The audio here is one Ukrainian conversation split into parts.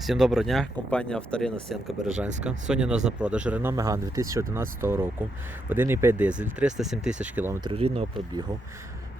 Всім доброго дня, компанія Авторина Сенка Бережанська. Сьогодні у нас на продаж Renault Megane 2011 року, 1,5 дизель, 307 тисяч кілометрів рідного пробігу.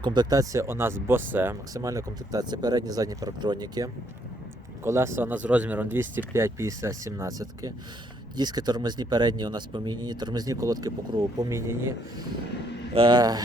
Комплектація у нас Bose, максимальна комплектація передні задні парктроніки. Колеса у нас розміром 205 50 17 Диски тормозні передні у нас поміняні, тормозні колодки по кругу поміняні. Е,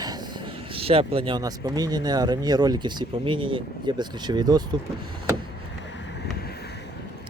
щеплення у нас поміняне, ремні, ролики всі поміняні, є безключовий доступ.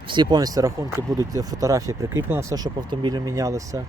Всі повністю рахунки будуть фотографії прикріплено, все, що по автомобілю мінялося.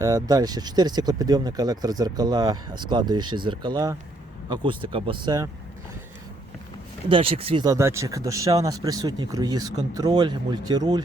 Е, Далі 4 стеклопідйомника, електрозеркала, складуючі зеркала, акустика босе. Датчик світла, датчик доща у нас присутній, круїз контроль, мультируль,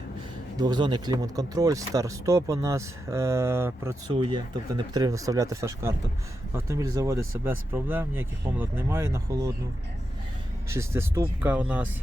двохзонний клімат-контроль, старт-стоп у нас е, працює, тобто не потрібно вставляти флеш-карту. Автомобіль заводиться без проблем, ніяких помилок немає на холодну. Шестиступка у нас.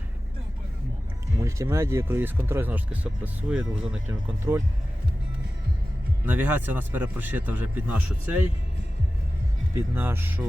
Мультимедія, круїз контроль, знову ж таки все працює, двохзонний клімат-контроль. Навігація у нас перепрошита вже під нашу цей, під нашу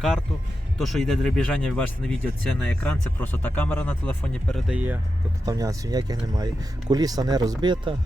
карту. То, що йде дребіжання, ви бачите на відео, це на екран, це просто та камера на телефоні передає. Тобто там нюансів ніяких немає. Куліса не розбита,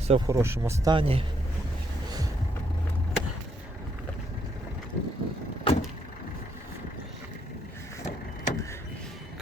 все в хорошому стані.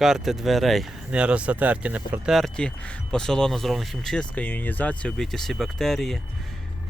Карти дверей не роззатерті, не протерті. По салону зроблена хімчистка, іонізація, вбиті всі бактерії.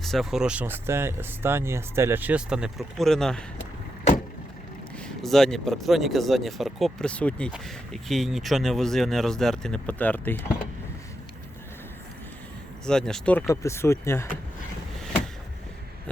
Все в хорошому стані, стеля чиста, не прокурена. Задні парктроніки, задній фаркоп присутній, який нічого не возив, не роздертий, не потертий. Задня шторка присутня.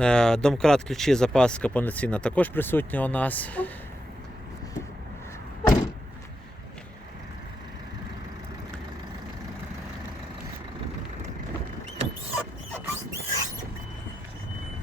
Е, Домкрат ключі, запаска повноцінна також присутня у нас.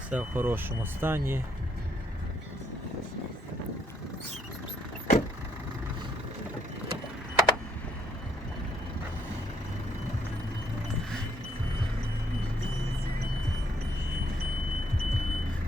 Все в хорошому стані.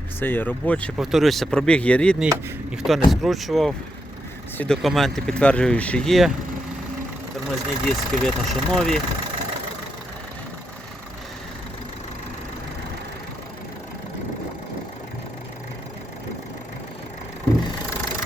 Все є робоче. Повторюся, пробіг є рідний, ніхто не скручував. Всі документи підтверджуючі є. Тормозні диски видно, що нові.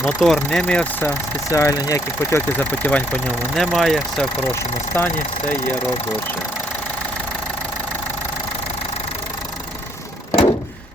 Мотор не мився спеціально, ніяких потьоків запотівань по ньому немає, все в хорошому стані, все є робоче.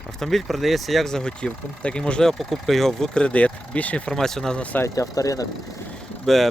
Автомобіль продається як за готівку, так і можлива покупка його в кредит. Більше інформації у нас на сайті авторинок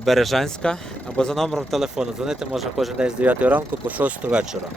Бережанська або за номером телефону. Дзвонити можна кожен день з 9 ранку по 6 вечора.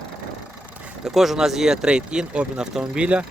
Також у нас є трейд-ін, обмін автомобіля.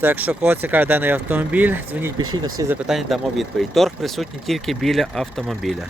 Так якщо кого цікавить даний автомобіль, дзвоніть, пишіть на всі запитання, дамо відповідь. Торг присутній тільки біля автомобіля.